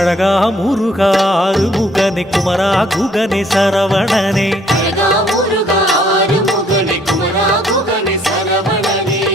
அழகா முருகா ஆறுமுகனே குமரா குகனே சரவணனே.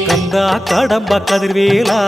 கந்தா கடம்பா கதிர்வேலா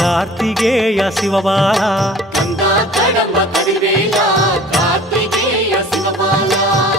கார்த்திகேயா சிவபாலா.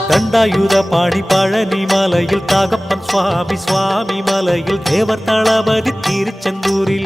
தண்டாயுத பாணி பழனி மலையில் தாகப்பன் சுவாமி சுவாமி மலையில் தேவர் தளபதி திருச்செந்தூரில்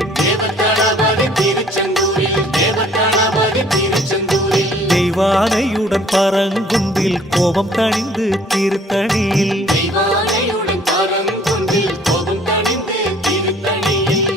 பரங்குன்றில் கோபம் தணிந்து திருத்தணியில்.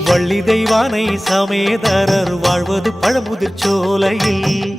வள்ளி தெய்வானை சமேதரர் வாழ்வது பழமுதிர் சோலையில்.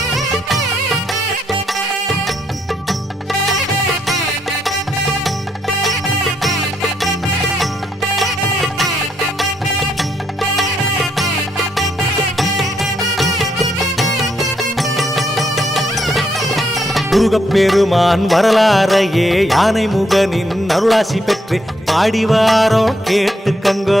முருகப்பெருமான் வரலாறையே யானை முகனின் அருளாசி பெற்று பாடிவாரோம் கேட்டுக்கங்கோ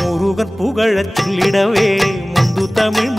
முருகன் புகழச் சொல்லிடவே முந்து தமிழ்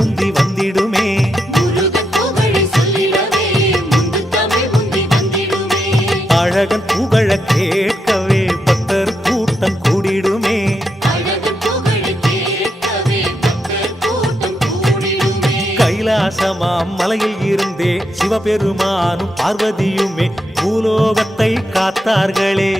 கைலாசமாம் மலையில் இருந்தே சிவபெருமானும் பார்வதியுமே பூலோகத்தை காத்தார்களே.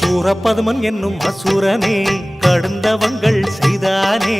சூரப்பதுமன் என்னும் அசுரனே கடந்தவங்கள் செய்தானே.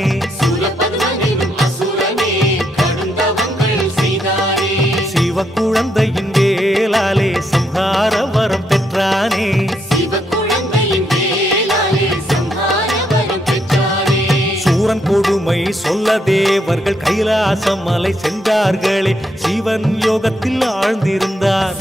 தேவர்கள் கைலாசம் மலை சென்றார்களே. சிவன் யோகத்தில் ஆழ்ந்திருந்தார்.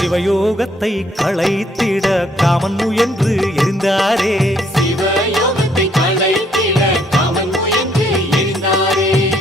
சிவயோகத்தை களைத்திட காமன் முயன்று எரிந்தாரே.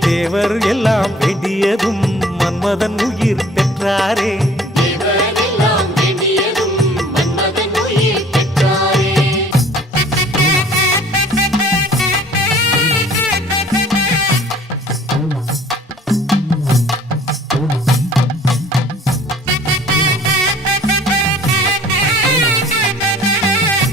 தேவர் எல்லாம் வேண்டியதும் மன்மதன்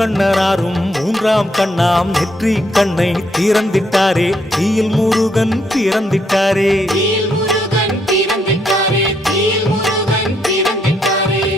முக்கண்ணராரும் மூன்றாம் கண்ணாம் நெற்றி கண்ணை திறந்திட்டாரே. தீயில் முருகன் பிறந்திட்டாரே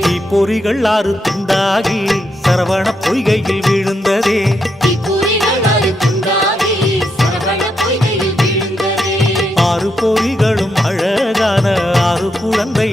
தீப்பொறிகள் ஆறு துண்டாகி சரவண பொய்கையில் விழுந்ததே. தீக்குறிகள் ஆறு துண்டாகி சரவண பொய்கையில் விழுந்ததே. ஆறு பொறிகளும் அழகான ஆறு குழந்தை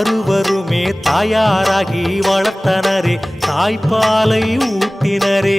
அறுவருமே தாயாராகி வளர்த்தனரே தாய்ப்பாலை ஊட்டினரே.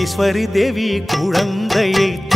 ஈஸ்வரி தேவி குழந்தையை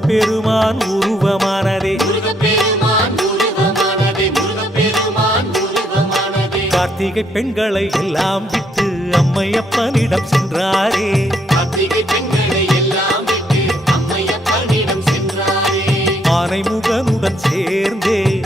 முருகப்பெருமான் உருவமானதே. முருகப்பெருமான் உருவமானதே முருகப்பெருமான் உருவமானதே. கார்த்திகை பெண்களை எல்லாம் விட்டு அம்மையப்பனிடம் சென்றாரே. கார்த்திகை பெண்களை எல்லாம் விட்டு அம்மையப்பனிடம் சென்றாரே. ஆனை முகனுடன் சேர்ந்தே.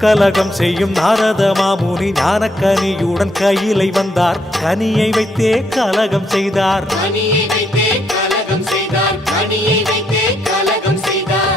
கலகம் செய்யும் நாரத மாமுனி ஞானக்கனியுடன் கையிலை வந்தார். கனியை வைத்தே கலகம் செய்தார்.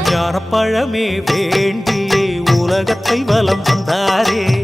ஞானப்பழமே வேண்டியே உலகத்தை வலம் வந்தாரே.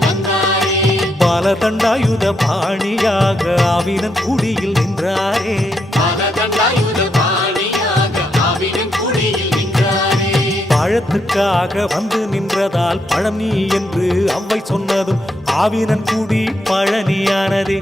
வந்தாரே. பாலதண்டாயுத பாணியாக ஆவினன் குடியில் நின்றாரே. பழத்துக்காக வந்து நின்றதால் பழனி என்று அவ்வை சொன்னதும் ஆவினன் குடி பழனியானதே.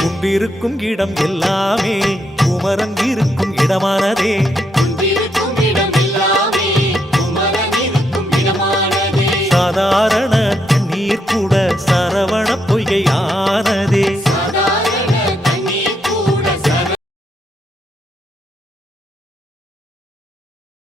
குந்திருக்கும் இடம் எல்லாமே குமரன் இருக்கும் இடமானதே. சாதாரண